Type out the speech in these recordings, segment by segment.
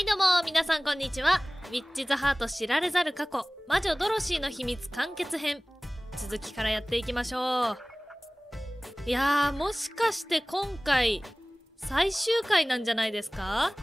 はいどうも皆さんこんにちは。ウィッチ・ザ・ハート知られざる過去魔女ドロシーの秘密完結編。続きからやっていきましょう。いやーもしかして今回最終回なんじゃないですか？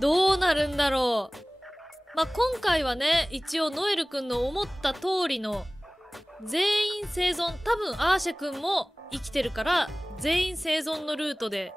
どうなるんだろう。まあ、今回はね一応ノエルくんの思った通りの全員生存多分アーシェくんも生きてるから全員生存のルートで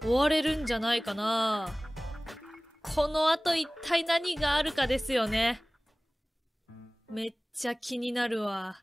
終われるんじゃないかな。この後一体何があるかですよねめっちゃ気になるわ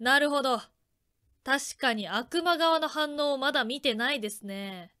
なるほど確かに悪魔側の反応をまだ見てないですね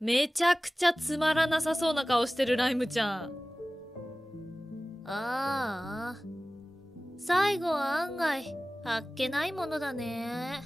めちゃくちゃつまらなさそうな顔してるライムちゃん。ああ。最後は案外、あっけないものだね。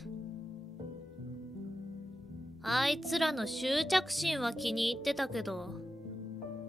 あいつらの執着心は気に入ってたけど、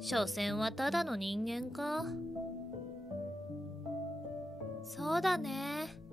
所詮はただの人間か。そうだね。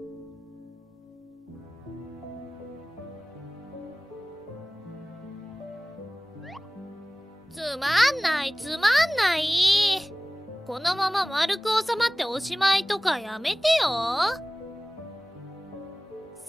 つまんないつまんないこのまま丸く収まっておしまいとかやめてよ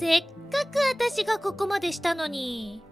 せっかく私がここまでしたのに。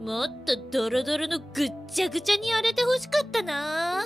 もっとドロドロのぐっちゃぐちゃに荒れてほしかったな。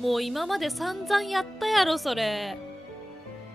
もう今まで散々やったやろそれ。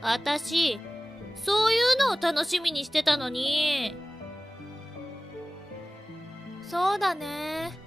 私そういうのを楽しみにしてたのに。そうだね。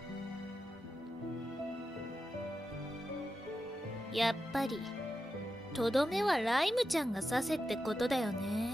やっぱりとどめはライムちゃんが刺せってことだよね。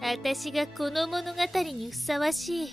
私がこの物語にふさわしい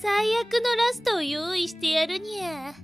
最悪のラストを用意してやるにゃ。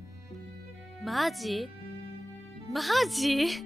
マジ？マジ？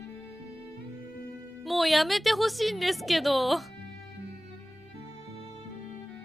もうやめてほしいんですけど。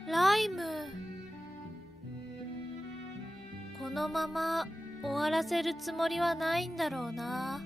ライム。このまま終わらせるつもりはないんだろうな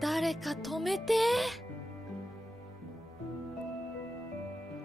誰か止めて。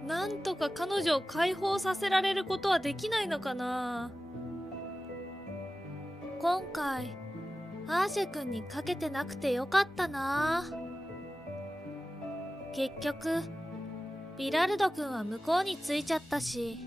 なんとか彼女を解放させられることはできないのかな。今回アーシェ君にかけてなくてよかったな。結局ビラルド君は向こうに着いちゃったし。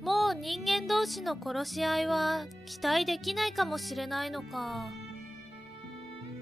もう人間同士の殺し合いは期待できないかもしれないのか。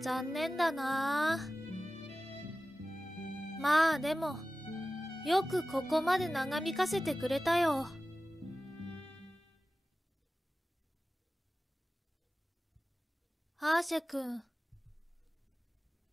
残念だなまあでも、よくここまで長引かせてくれたよ。アーシェ君、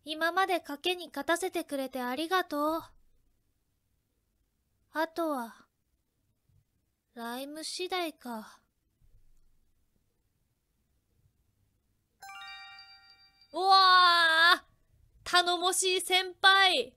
今まで賭けに勝たせてくれてありがとう。あとは、ライム次第か。うわあ頼もしい先輩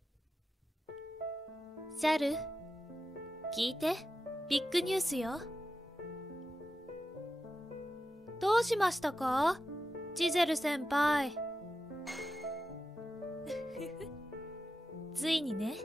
シャル、聞いて、ビッグニュースよ。どうしましたか？ジゼル先輩。ついにね、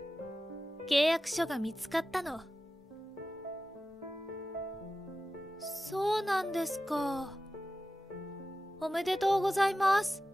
契約書が見つかったの。そうなんですか。おめでとうございます。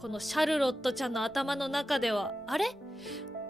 このシャルロットちゃんの頭の中では、あれ？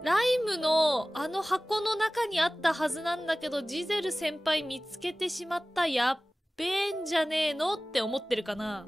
ライムのあの箱の中にあったはずなんだけど、ジゼル先輩見つけてしまった。やっべえんじゃねえのって思ってるかな？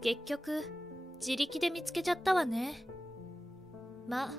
結局、自力で見つけちゃったわね。ま、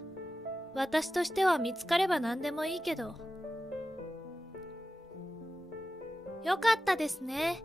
私としては見つかれば何でもいいけど。よかったですね。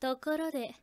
ところで、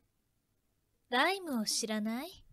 ライムを知らない？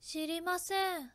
知りません。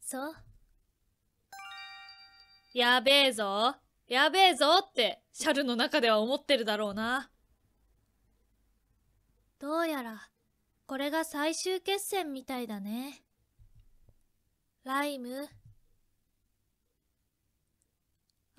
そうやべえぞ。やべえぞって、シャルの中では思ってるだろうな。どうやら、これが最終決戦みたいだね。ライム。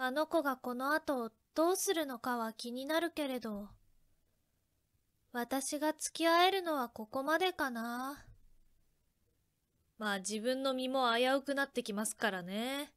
あの子がこの後どうするのかは気になるけれど、私が付き合えるのはここまでかな。まあ自分の身も危うくなってきますからね。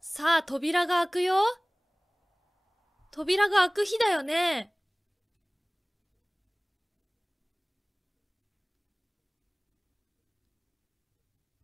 さあ、扉が開くよ扉が開く日だよね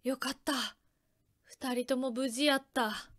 よかった。二人とも無事やった。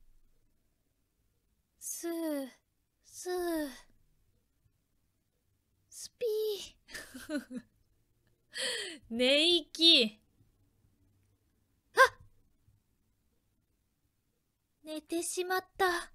スー、スー、スピー。寝息。あ寝てしまった。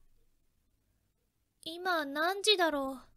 今何時だろう。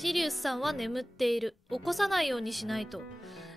シリウスさんは眠っている。起こさないようにしないと。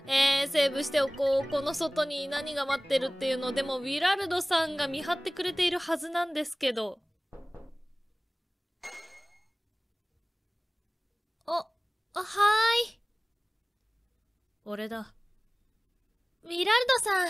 えー、セーブしておこう。この外に何が待ってるっていうの。でも、ウィラルドさんが見張ってくれているはずなんですけど。あ、あ、はーい。俺だ。ウィラルドさ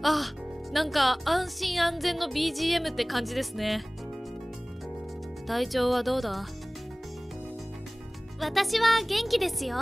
ん。あ、なんか安心安全の BGM って感じですね。体調はどうだ？私は元気ですよ。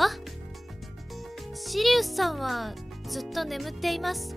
シリウスさんはずっと眠っています。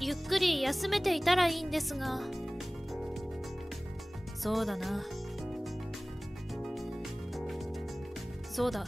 ゆっくり休めていたらいいんですが。そうだな。そうだ。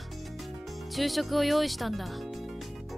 昼食を用意したんだ。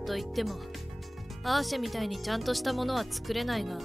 と言ってもアーシェみたいにちゃんとしたものは作れないが。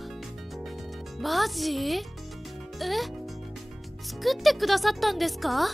マジ？え？作ってくださったんですか？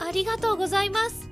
ありがとうございます。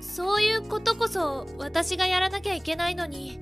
そういうことこそ私がやらなきゃいけないのに。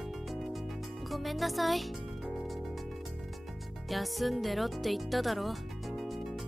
ごめんなさい。休んでろって言っただろ。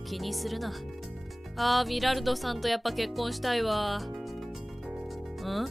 気にするな。あーィラルドさんとやっぱ結婚したいわ。ん？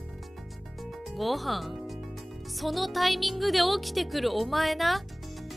ご飯？そのタイミングで起きてくるお前な。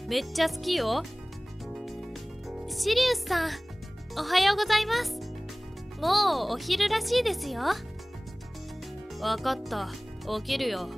めっちゃ好きよ。シリウスさんおはようございます。もうお昼らしいですよ。分かった。起きるよ。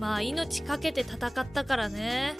まあ命かけて戦ったからね。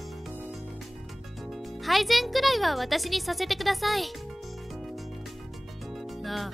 配膳くらいは私にさせてください。なあ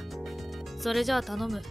それじゃあ頼む。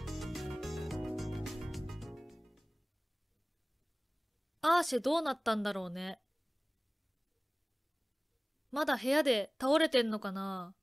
アーシェどうなったんだろうね。まだ部屋で倒れてんのかな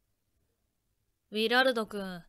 ウィラルド君、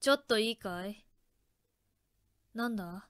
ちょっといいかい？なんだ？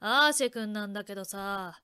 アーシェ君なんだけどさ、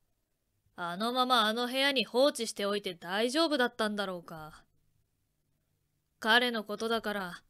あのままあの部屋に放置しておいて大丈夫だったんだろうか。彼のことだから、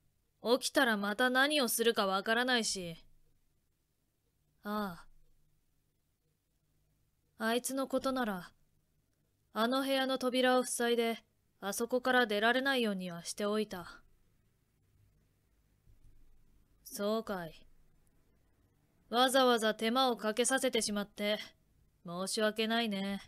起きたらまた何をするかわからないし。ああ。あいつのことなら、あの部屋の扉を塞いで、あそこから出られないようにはしておいた。そうかい。わざわざ手間をかけさせてしまって、申し訳ないね。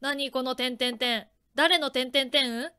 何この点々点。誰の点々点ウ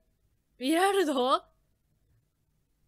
ィラルド？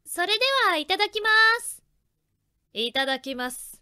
それではいただきます。いただきます。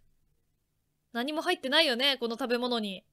何も入ってないよね、この食べ物に。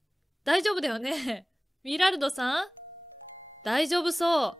大丈夫だよね。ミラルドさん？大丈夫そう。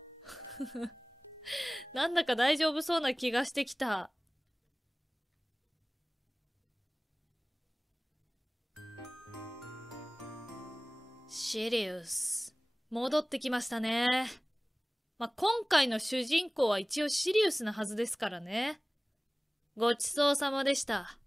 なんだか大丈夫そうな気がしてきた。シリウス。戻ってきましたね。まあ、今回の主人公は一応シリウスなはずですからね。ごちそうさまでした。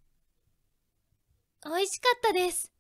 美味しかったです。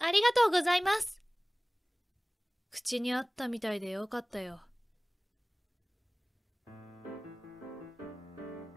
ありがとうございます。口にあったみたいでよかったよ。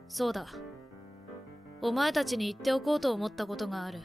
そうだ。お前たちに言っておこうと思ったことがある。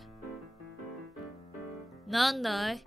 なんだい？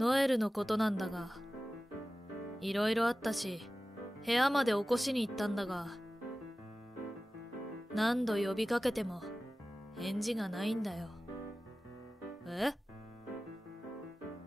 ノエルのことなんだが、いろいろあったし、部屋まで起こしに行ったんだが何度呼びかけても返事がないんだよ。え？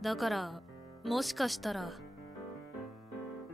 だからもしかしたら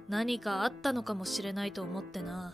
何かあったのかもしれないと思ってな。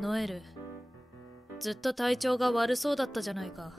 ノエルずっと体調が悪そうだったじゃないか。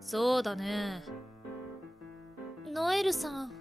そうだね。ノエルさん。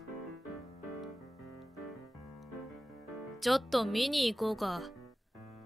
ちょっと見に行こうか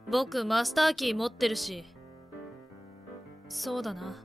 僕マスターキー持ってるし。そうだな。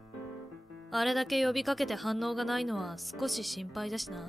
あれだけ呼びかけて反応がないのは少し心配だしな。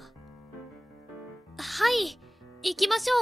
はい行きましょ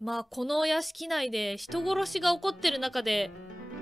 う。まあこのお屋敷内で人殺しが起こってる中で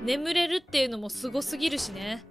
眠れるっていうのもすごすぎるしね。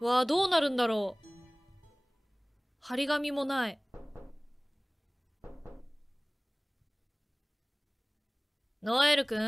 わあどうなるんだろう。張り紙もないノエルくん？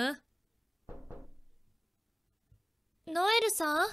ノエルさん？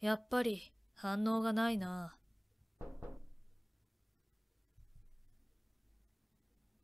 やっぱり反応がないな。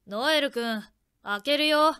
ノエルくん開けるよ。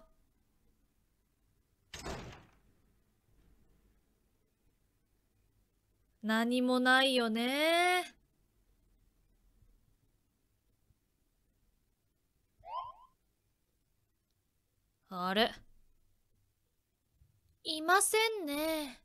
何もないよね。あれいませんね。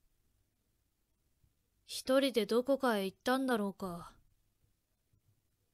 一人でどこかへ行ったんだろうか。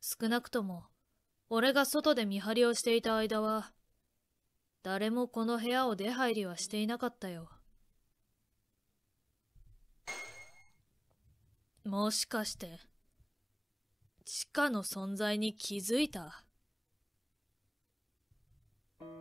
少なくとも俺が外で見張りをしていた間は誰もこの部屋を出入りはしていなかったよ。もしかして地下の存在に気づいた？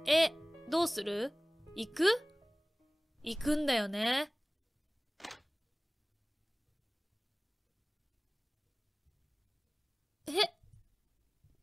えっどうする？行く？行くんだよね。え？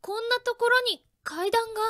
こんなところに階段が？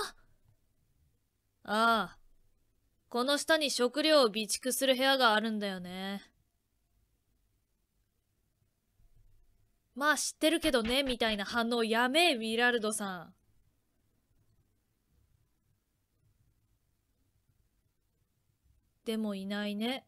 ああ。この下に食料を備蓄する部屋があるんだよね。まあ知ってるけどねみたいな反応やめえウィラルドさん。でもいないね。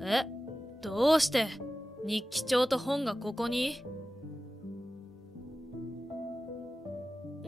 え？どうして？日記帳と本がここに？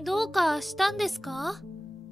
どうかしたんですか？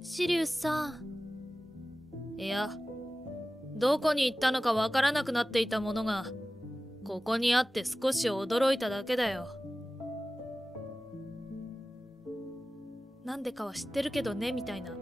シリウスさん。いやどこに行ったのかわからなくなっていたものがここにあって少し驚いただけだよ。なんでかは知ってるけどねみたいな。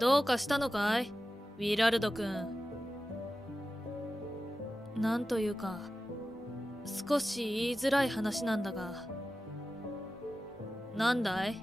どうかしたのかい？ウィラルド君。なんというか少し言いづらい話なんだが。なんだい？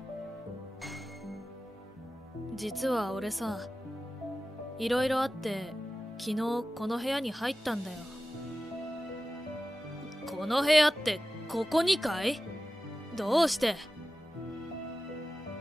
実は俺さいろいろあって昨日この部屋に入ったんだよ。この部屋ってここにかい？どうして？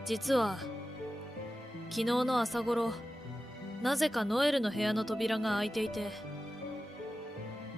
実は昨日の朝頃なぜかノエルの部屋の扉が開いていて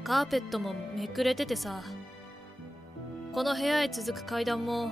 カーペットもめくれててさこの部屋へ続く階段も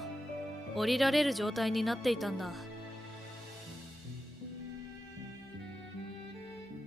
降りられる状態になっていたんだ。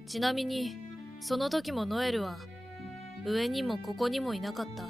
ちなみにその時もノエルは上にもここにもいなかった。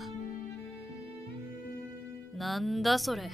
なんだそれ。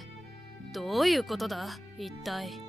どういうことだ一体。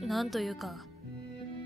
なんというか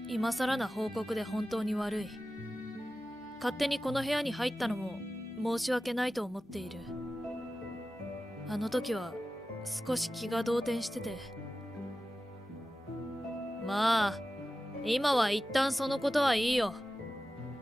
今更な報告で本当に悪い。勝手にこの部屋に入ったのも申し訳ないと思っている。あの時は少し気が動転してて。まあ今は一旦そのことはいいよ。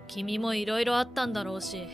君も色々あったんだろうし。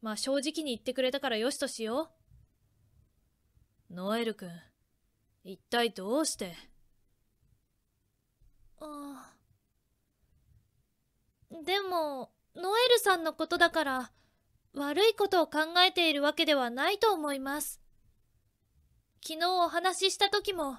まあ正直に言ってくれたからよしとしよう。ノエル君一体どうして？あでもノエルさんのことだから悪いことを考えているわけではないと思います。昨日お話しした時も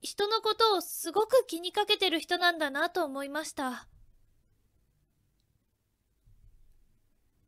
人のことをすごく気にかけてる人なんだなと思いました。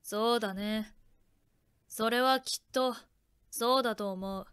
そうだね。それはきっとそうだと思う。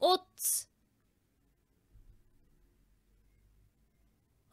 おっつ。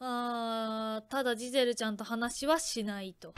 あーただジゼルちゃんと話はしないと。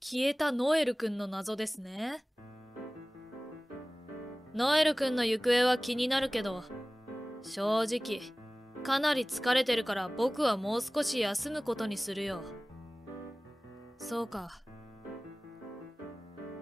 消えたノエルくんの謎ですね。ノエルくんの行方は気になるけど正直かなり疲れてるから僕はもう少し休むことにするよ。そうか。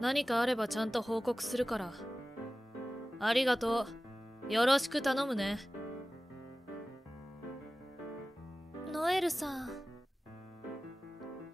何かあればちゃんと報告するから。ありがとう。よろしく頼むね。ノエルさん。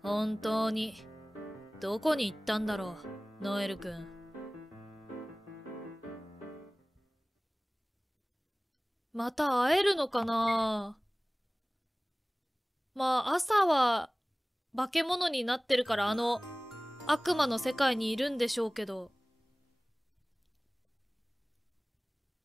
本当に。どこに行ったんだろうノエルくんまた会えるのかな。まあ朝は化け物になってるからあの悪魔の世界にいるんでしょうけど。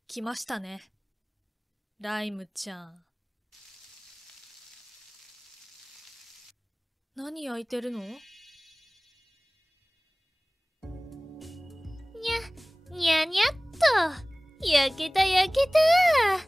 来ましたね。ライムちゃん。何焼いてるの？にゃにゃにゃっと。焼けた焼けた。うは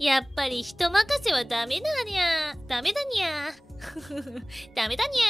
ー。やっぱり人任せはダメだにゃ。ダメだにゃ。ダメだに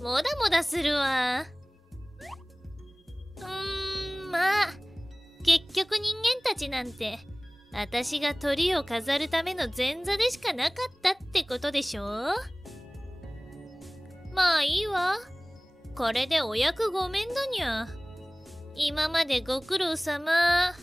ゃ。もだもだするわ。まあ結局人間たちなんて私が鳥を飾るための前座でしかなかったってことでしょ？まあいいわ。これでお役ごめんだにゃ。今までご苦労様。あ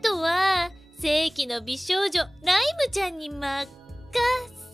とは正規の美少女ライムちゃんに任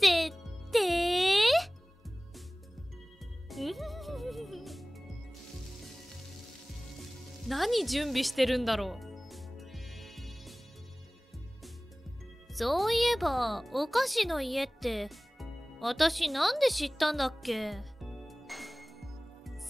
せて。何準備してるんだろう？そういえばお菓子の家って私なんで知ったんだっけ？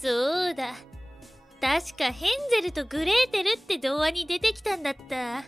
そうだ。確かヘンゼルとグレーテルって童話に出てきたんだった。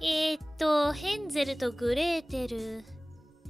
えー、っとヘンゼルとグレーテル。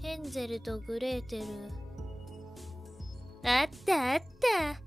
ヘンゼルとグレーテル。あったあった。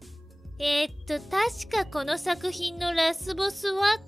えー、っと確かこの作品のラスボスは？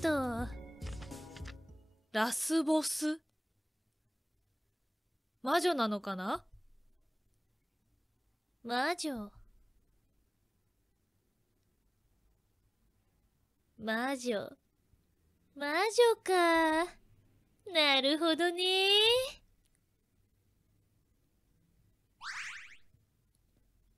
と。ラスボス？魔女なのかな？魔女。魔女。魔女か。なるほどね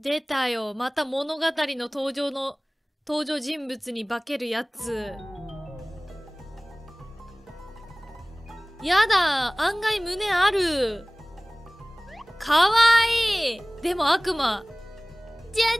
出たよ。また物語の登場の登場人物に化けるやつ。やだ。案外胸ある。かわいい。でも悪魔。じゃじ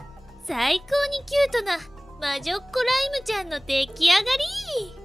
ゃーん。最高にキュートな。魔女っ子ライムちゃんの出来上がり。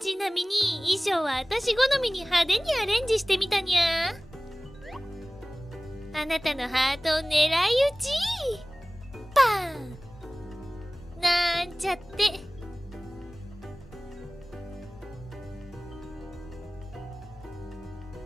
ちなみに衣装は私好みに派手にアレンジしてみたにゃあなたのハートを狙い撃ち。パン。なんちゃって。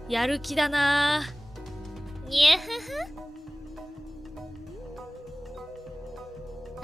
やる気だな。にゃは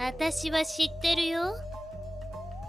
は私は知ってるよ。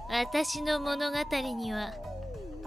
私の物語には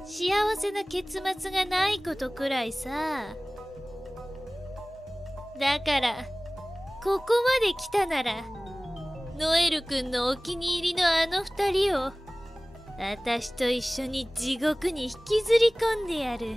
幸せな結末がないことくらいさだからここまで来たならノエル君のお気に入りのあの二人を私と一緒に地獄に引きずり込んでやる。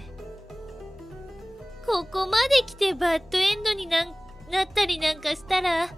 ここまで来てバッドエンドにななったりなんかしたら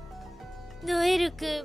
ノエル君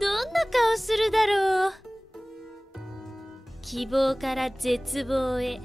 どんな顔するだろう。希望から絶望へ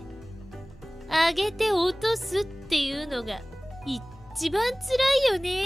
上げて落とすっていうのが一一番辛いよね。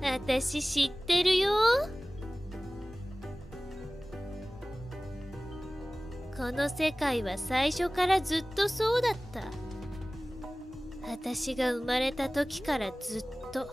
私知ってるよ。この世界は最初からずっとそうだった。私が生まれた時からずっと。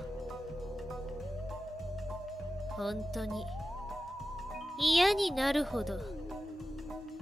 本当に。嫌になるほど。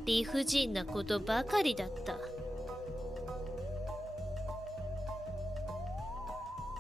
理不尽なことばかりだった。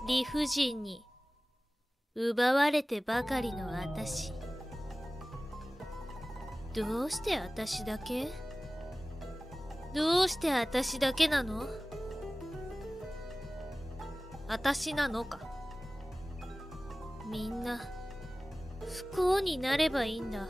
理不尽に奪われてばかりの私。どうして私だけ？どうして私だけなの？私なのか。みんな不幸になればいいんだ。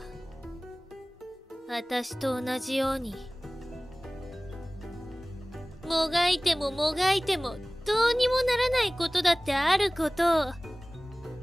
私と同じように。もがいてももがいてもどうにもならないことだってあることを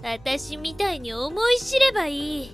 私みたいに思い知ればいい。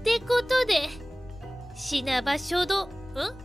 ってことで死なば書道ん？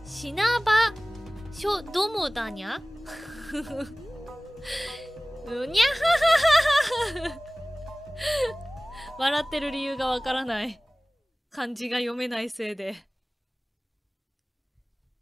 死なば書どもだにゃ？うにゃはははは。笑ってる理由がわからない。漢字が読めないせいで。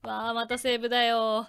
わあまたセーブだよ。